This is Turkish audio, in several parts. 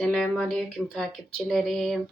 Selamünaleyküm takipçilerim.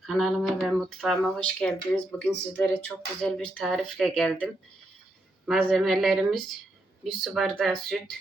Kanalıma ve mutfağıma hoş geldiniz. Bugün sizlere çok güzel bir tarifle geldim. Malzemelerimiz bir su bardağı süt,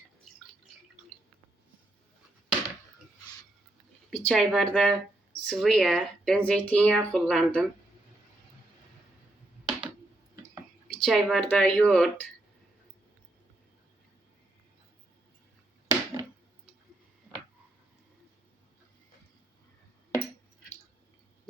bir çay bardağı sıvı yağ. Ben zeytinyağı kullandım. Bir çay bardağı yoğurt,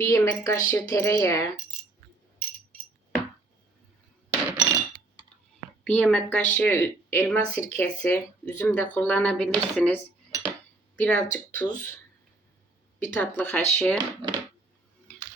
bir yemek kaşığı tereyağı, bir yemek kaşığı elma sirkesi, üzüm de kullanabilirsiniz. Birazcık tuz, bir tatlı kaşığı.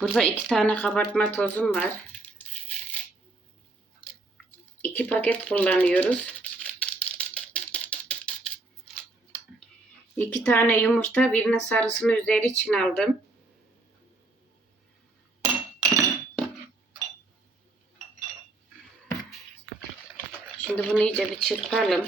Burada iki tane kabartma tozum var. İki paket kullanıyoruz. İki tane yumurta, birinin sarısını üzeri için aldım. Şimdi bunu iyice bir çırpalım.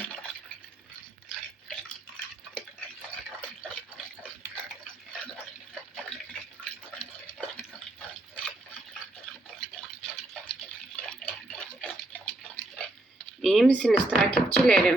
İyi misiniz takipçilerim?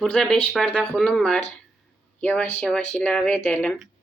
Burada 5 bardak unum var. Yavaş yavaş ilave edelim.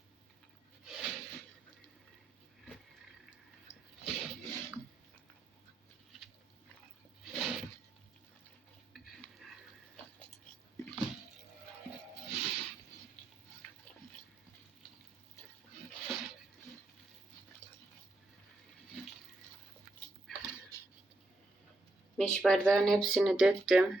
Beş bardağın hepsini döktüm.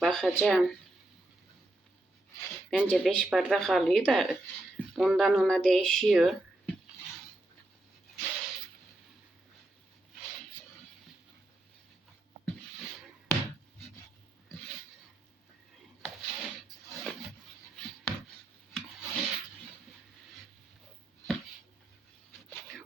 Bakacağım. Bence beş bardak alıyor da ondan ona değişiyor.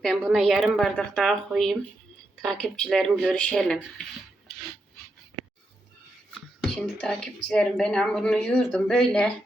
Ben buna yarım bardak daha koyayım. Takipçilerim görüşelim. Şimdi takipçilerim ben hamurunu yoğurdum böyle.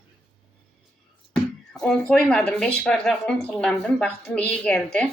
Un koymadım. 5 bardak un kullandım. Baktım iyi geldi.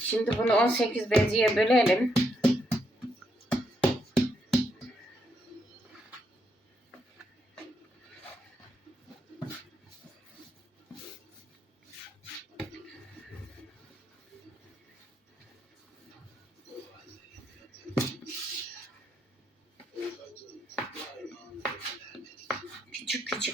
Şimdi bunu 18 beziye bölelim.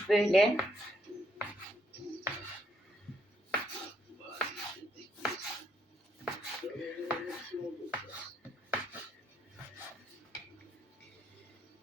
Böyle.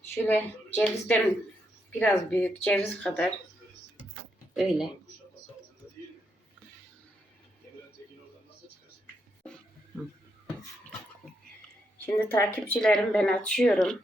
Şöyle cevizden biraz büyük ceviz kadar böyle. Şimdi takipçilerim ben açıyorum.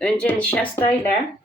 Önce nişastayla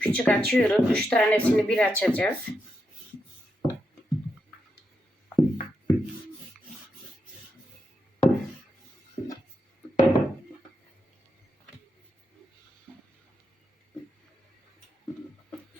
küçük açıyoruz. Üç tanesini bir açacağız.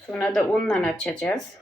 Sonra da unla açacağız.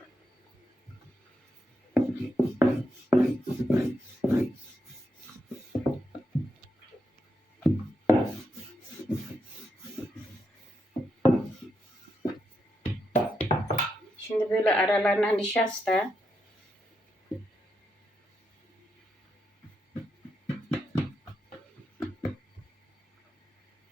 Şimdi böyle aralarına nişasta.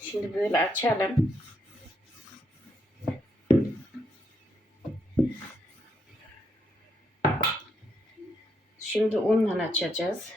Şimdi böyle açalım. Şimdi unla açacağız.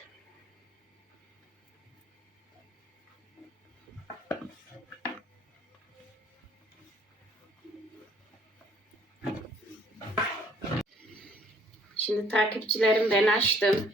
Şimdi takipçilerim ben açtım.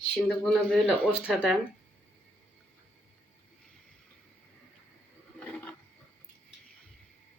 Şimdi bunu böyle ortadan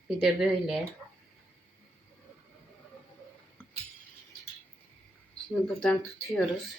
bir de böyle. Şimdi buradan tutuyoruz.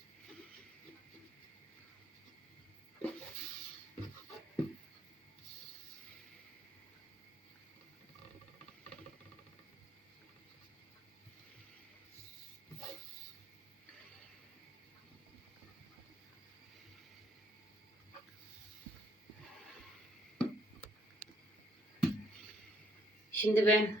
Şimdi ben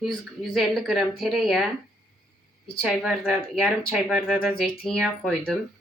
100, 150 gram tereyağı, bir çay bardağı, yarım çay bardağı da zeytinyağı koydum.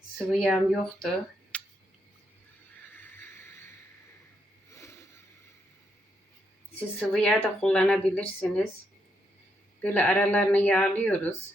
Sıvı yağım yoktu. Siz sıvı yağ da kullanabilirsiniz. Böyle aralarını yağlıyoruz.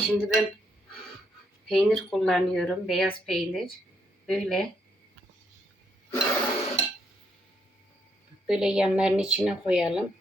Şimdi ben peynir kullanıyorum. Beyaz peynir. Böyle. Böyle yanların içine koyalım.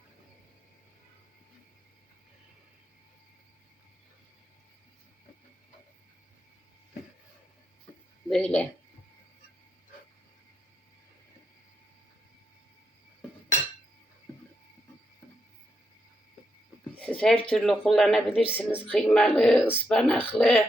Böyle. Siz her türlü kullanabilirsiniz. Kıymalı, ıspanaklı,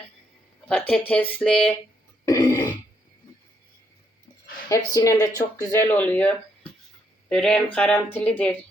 patatesli. Hepsinin de çok güzel oluyor. Böreğim garantilidir.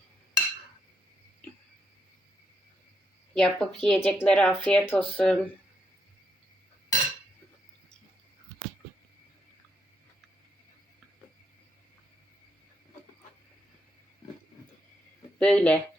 Yapıp yiyeceklere afiyet olsun. Böyle.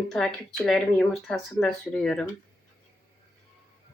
Şimdi takipçilerim yumurtasını da sürüyorum.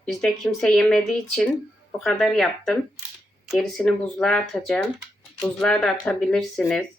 Bizde kimse yemediği için bu kadar yaptım. Gerisini buzluğa atacağım. Buzluğa da atabilirsiniz.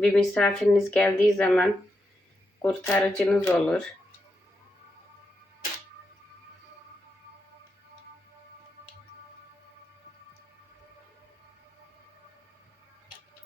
Bir misafiriniz geldiği zaman kurtarıcınız olur.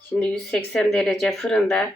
Şimdi 180 derece fırında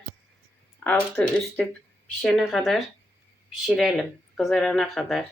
altı üstü pişene kadar pişirelim. Kızarana kadar.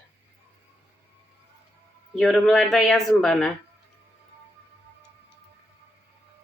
Yorumlarda yazın bana.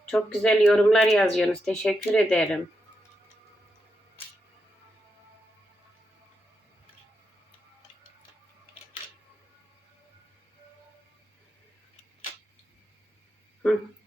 Çok güzel yorumlar yazıyorsunuz. Teşekkür ederim.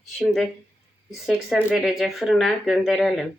Şimdi 180 derece fırına gönderelim.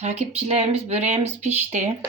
Takipçilerimiz böreğimiz pişti.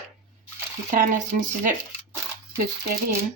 Bir tanesini size göstereyim.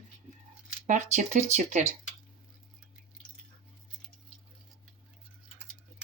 Bak çıtır çıtır.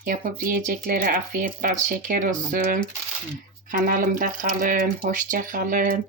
Yapıp yiyeceklere afiyet bal şeker olsun. Kanalımda kalın. Hoşça kalın.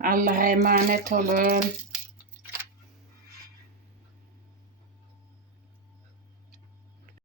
Allah'a emanet olun.